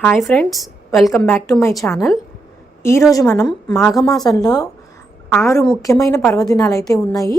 Hi friends welcome back to my channel. ఈరోజు మనం మాఘమాసంలో ఆరు ముఖ్యమైన పర్వదినాలు అయితే ఉన్నాయి.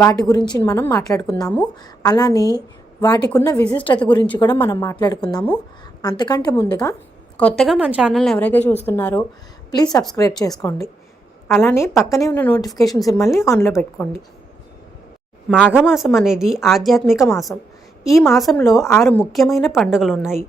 వాటి గురించి మనం మాట్లాడుకుందాము. అలానే వాటికున్న విశిష్టత గురించి కూడా మనం మాట్లాడుకుందాము. అంతకంటే ముందుగా కొత్తగా మన ఛానల్ని ఎవరైతే చూస్తున్నారో ప్లీజ్ సబ్స్క్రైబ్ చేసుకోండి. అలానే పక్కనే ఉన్న నోటిఫికేషన్ సిమ్మల్ని ఆన్లో పెట్టుకోండి. మాఘమాసం అనేది ఆధ్యాత్మిక మాసం. ఈ మాసంలో ఆరు ముఖ్యమైన పండుగలు ఉన్నాయి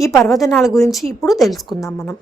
ఈ పర్వదినాల గురించి ఇప్పుడు తెలుసుకుందాం మనం.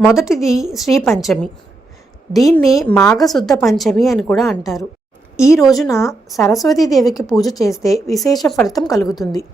మొదటిది శ్రీ పంచమి. దీన్ని మాఘశుద్ధ పంచమి అని కూడా అంటారు. ఈ రోజున సరస్వతీదేవికి పూజ చేస్తే విశేష ఫలితం కలుగుతుంది.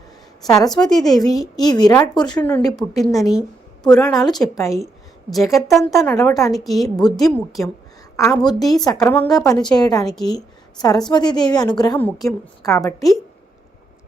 సరస్వతీదేవి ఈ విరాట్ పురుషుడి నుండి పుట్టిందని పురాణాలు చెప్పాయి. జగత్తంతా నడవటానికి బుద్ధి ముఖ్యం. ఆ బుద్ధి సక్రమంగా పనిచేయడానికి సరస్వతీదేవి అనుగ్రహం ముఖ్యం. కాబట్టి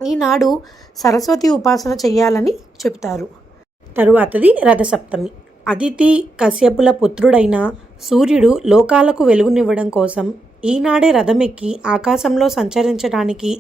ఈనాడు సరస్వతి ఉపాసన చేయాలని చెబుతారు. తరువాతది రథసప్తమి. అదితి కశ్యపుల పుత్రుడైన సూర్యుడు లోకాలకు వెలుగునివ్వడం కోసం ఈనాడే రథమెక్కి ఆకాశంలో సంచరించడానికి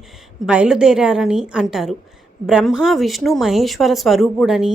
బయలుదేరారని అంటారు. బ్రహ్మ విష్ణు మహేశ్వర స్వరూపుడని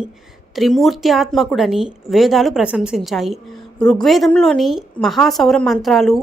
త్రిమూర్త్యాత్మకుడని వేదాలు ప్రశంసించాయి. ఋగ్వేదంలోని మహాసౌర మంత్రాలు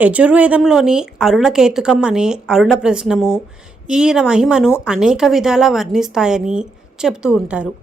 యజుర్వేదంలోని అరుణకేతుకం అనే అరుణ ప్రశ్నము ఈయన మహిమను అనేక విధాలా వర్ణిస్తాయని చెప్తూ ఉంటారు.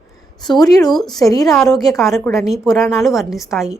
సూర్యుడు శరీర ఆరోగ్య కారకుడని పురాణాలు వర్ణిస్తాయి.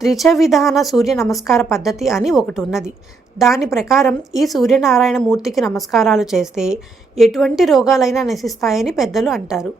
త్రిచ విధాన సూర్య నమస్కార పద్ధతి అని ఒకటి ఉన్నది దాని ప్రకారం ఈ సూర్యనారాయణ మూర్తికి నమస్కారాలు చేస్తే ఎటువంటి రోగాలైనా నశిస్తాయని పెద్దలు అంటారు.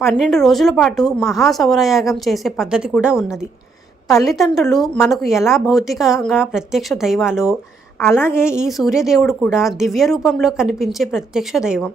పన్నెండు రోజుల పాటు మహాసౌరయాగం చేసే పద్ధతి కూడా ఉన్నది. తల్లిదండ్రులు మనకు ఎలా భౌతికంగా ప్రత్యక్ష దైవాలో అలాగే ఈ సూర్యదేవుడు కూడా దివ్య రూపంలో కనిపించే ప్రత్యక్ష దైవం.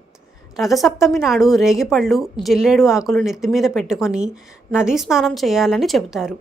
రథసప్తమి నాడు రేగిపళ్ళు జిల్లేడు ఆకులు నెత్తిమీద పెట్టుకొని నదీ స్నానం చేయాలని చెబుతారు.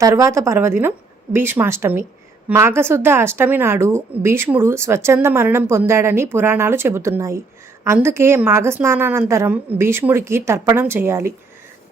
తర్వాత పర్వదినం భీష్మాష్టమి. మాఘశుద్ధ అష్టమి నాడు భీష్ముడు స్వచ్ఛంద మరణం పొందాడని పురాణాలు చెబుతున్నాయి. అందుకే మాఘస్నానానంతరం భీష్ముడికి తర్పణం చేయాలి.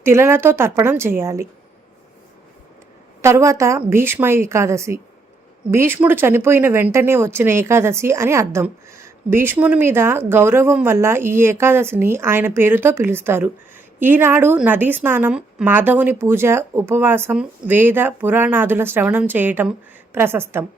తిలలతో తర్పణం చేయాలి. తరువాత భీష్మ ఏకాదశి. భీష్ముడు చనిపోయిన వెంటనే వచ్చిన ఏకాదశి అని అర్థం. భీష్ముని మీద గౌరవం వల్ల ఈ ఏకాదశిని ఆయన పేరుతో పిలుస్తారు. ఈనాడు నదీ స్నానం మాధవుని పూజ ఉపవాసం వేద పురాణాదుల శ్రవణం చేయటం ప్రశస్తం.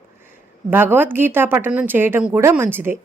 భగవద్గీత పఠనం చేయటం కూడా మంచిదే.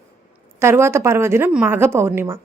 తరువాత పర్వదినం మాఘ పౌర్ణిమ.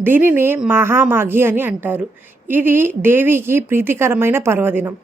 దీనిని మహామాఘి అని అంటారు. ఇది దేవికి ప్రీతికరమైన పర్వదినం.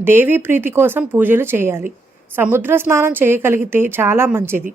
దేవి ప్రీతి కోసం పూజలు చేయాలి. సముద్ర స్నానం చేయగలిగితే చాలా మంచిది.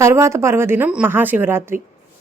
తరువాత పర్వదినం మహాశివరాత్రి.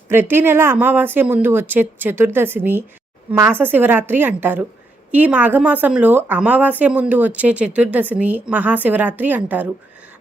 ప్రతి నెల అమావాస్య ముందు వచ్చే చతుర్దశిని మాస శివరాత్రి అంటారు. ఈ మాఘమాసంలో అమావాస్య ముందు వచ్చే చతుర్దశిని మహాశివరాత్రి అంటారు.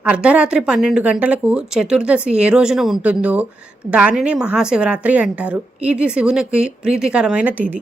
అర్ధరాత్రి పన్నెండు గంటలకు చతుర్దశి ఏ రోజున ఉంటుందో దానిని మహాశివరాత్రి అంటారు. ఇది శివునికి ప్రీతికరమైన తిది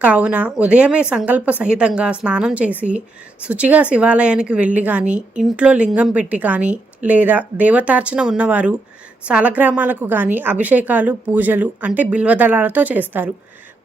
కావున ఉదయమే సంకల్ప సహితంగా స్నానం చేసి శుచిగా శివాలయానికి వెళ్ళి కానీ ఇంట్లో లింగం పెట్టి కానీ లేదా దేవతార్చన ఉన్నవారు సాలగ్రామాలకు కానీ అభిషేకాలు పూజలు అంటే బిల్వదళాలతో చేస్తారు.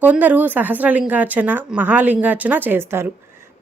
కొందరు సహస్రలింగార్చన మహాలింగార్చన చేస్తారు.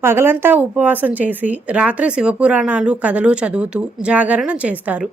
పగలంతా ఉపవాసం చేసి రాత్రి శివపురాణాలు కథలు చదువుతూ జాగరణ చేస్తారు.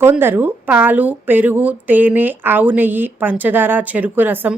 కొందరు పాలు పెరుగు తేనె ఆవు నెయ్యి పంచదార చెరుకు రసం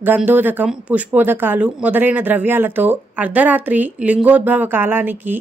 గంధోదకం పుష్పోదకాలు మొదలైన ద్రవ్యాలతో అర్ధరాత్రి లింగోద్భవ కాలానికి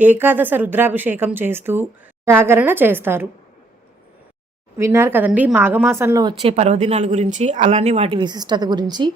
ఏకాదశ రుద్రాభిషేకం చేస్తూ జాగరణ చేస్తారు. విన్నారు కదండి మాఘమాసంలో వచ్చే పర్వదినాల గురించి అలానే వాటి విశిష్టత గురించి.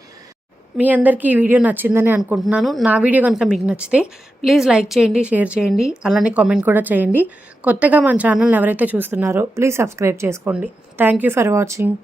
మీ అందరికీ ఈ వీడియో నచ్చిందని అనుకుంటున్నాను. నా వీడియో కనుక మీకు నచ్చితే ప్లీజ్ లైక్ చేయండి షేర్ చేయండి అలానే కామెంట్ కూడా చేయండి. కొత్తగా మన ఛానల్ని ఎవరైతే చూస్తున్నారో ప్లీజ్ సబ్స్క్రైబ్ చేసుకోండి. Thank you for watching.